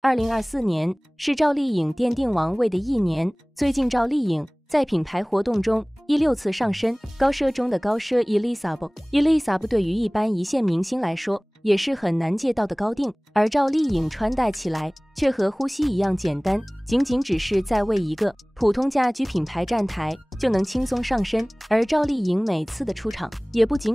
二零二四年是赵丽颖奠定王位的一年。最近，赵丽颖在品牌活动中一六次上身，高奢中的高奢 Elisab。Elisab 对于一般一线明星来说，也是很难借到的高定，而赵丽颖穿戴起来却和呼吸一样简单，仅仅只是在为一个普通家居品牌站台就能轻松上身。而赵丽颖每次的出场也不仅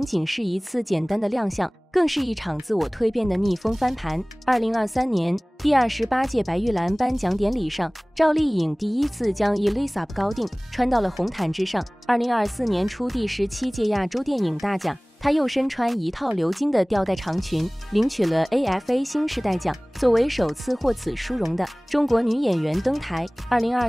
仅是一次简单的亮相，更是一场自我蜕变的逆风翻盘。二零二三年第二十八届白玉兰颁奖典礼上，赵丽颖第一次将 Elisa 高定穿到了红毯之上。二零二四年初第十七届亚洲电影大奖。她又身穿一套鎏金的吊带长裙，领取了 AFA 新时代奖，作为首次获此殊荣的中国女演员登台。二零二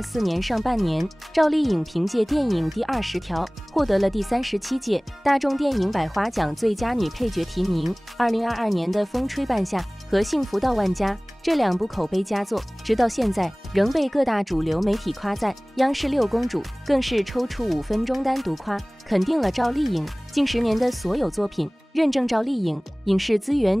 四年上半年，赵丽颖凭借电影《第二十条》获得了第三十七届大众电影百花奖最佳女配角提名。二零二二年的《风吹半夏》和《幸福到万家》。这两部口碑佳作，直到现在仍被各大主流媒体夸赞。央视六公主更是抽出五分钟单独夸，肯定了赵丽颖近十年的所有作品，认证赵丽颖影视资源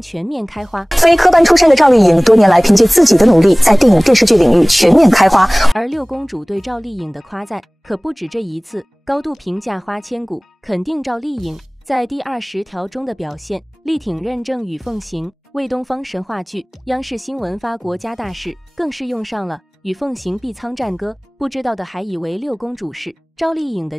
全面开花。非科班出身的赵丽颖，多年来凭借自己的努力，在电影电视剧领域全面开花。而六公主对赵丽颖的夸赞可不止这一次，高度评价花千骨，肯定赵丽颖在第二十条中的表现，力挺认证与奉行。为东方神话剧，央视新闻发国家大事，更是用上了《与凤行碧苍战歌》。不知道的还以为六公主是赵丽颖的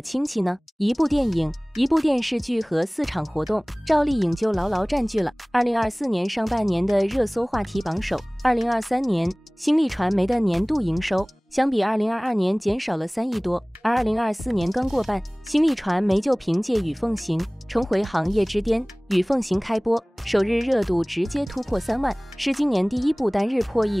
亲戚呢。一部电影、一部电视剧和四场活动，赵丽颖就牢牢占据了二零二四年上半年的热搜话题榜首。二零二三年，新力传媒的年度营收相比二零二二年减少了三亿多，而二零二四年刚过半，新力传媒就凭借《与凤行》重回行业之巅，《与凤行》开播。首日热度直接突破三万，是今年第一部单日破亿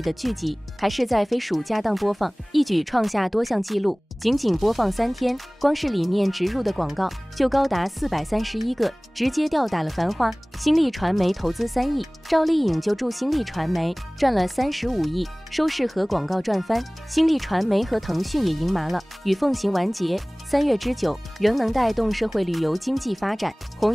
的剧集，还是在非暑假档播放，一举创下多项纪录。仅仅播放三天，光是里面植入的广告就高达四百三十一个，直接吊打了《繁花》。新力传媒投资三亿，赵丽颖就助新力传媒赚了三十五亿，收视和广告赚翻。新力传媒和腾讯也赢麻了，与凤行完结。三月之久，仍能带动社会旅游经济发展，弘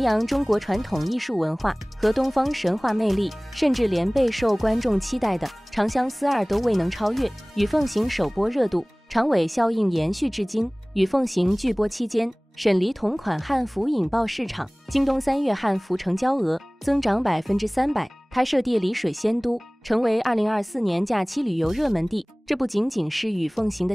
扬中国传统艺术文化和东方神话魅力，甚至连备受观众期待的《长相思二》都未能超越。与凤行首播热度、长尾效应延续至今。与凤行剧播期间，沈黎同款汉服引爆市场，京东三月汉服成交额增长百分之三百。拍摄地丽水仙都成为二零二四年假期旅游热门地，这不仅仅是与凤行的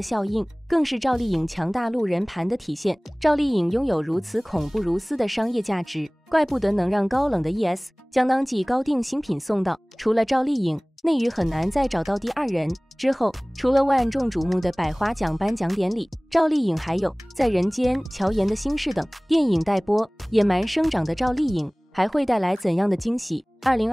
效应，更是赵丽颖强大路人盘的体现。赵丽颖拥有如此恐怖如斯的商业价值，怪不得能让高冷的 ES 将当季高定新品送到。除了赵丽颖，内娱很难再找到第二人。之后，除了万众瞩目的百花奖颁奖典礼，赵丽颖还有在人间、乔岩的心事等电影待播。野蛮生长的赵丽颖。还会带来怎样的惊喜？二零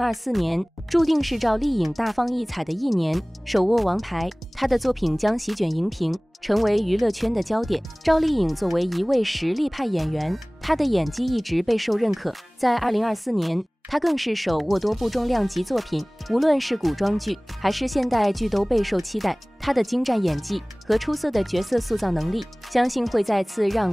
二四年注定是赵丽颖大放异彩的一年，手握王牌，她的作品将席卷荧屏，成为娱乐圈的焦点。赵丽颖作为一位实力派演员，她的演技一直备受认可。在二零二四年，她更是手握多部重量级作品，无论是古装剧还是现代剧都备受期待。她的精湛演技和出色的角色塑造能力，相信会再次让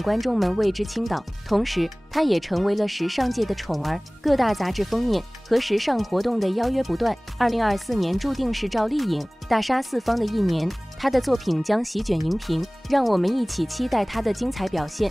观众们为之倾倒。同时，她也成为了时尚界的宠儿，各大杂志封面和时尚活动的邀约不断。二零二四年注定是赵丽颖大杀四方的一年，她的作品将席卷荧屏，让我们一起期待她的精彩表现。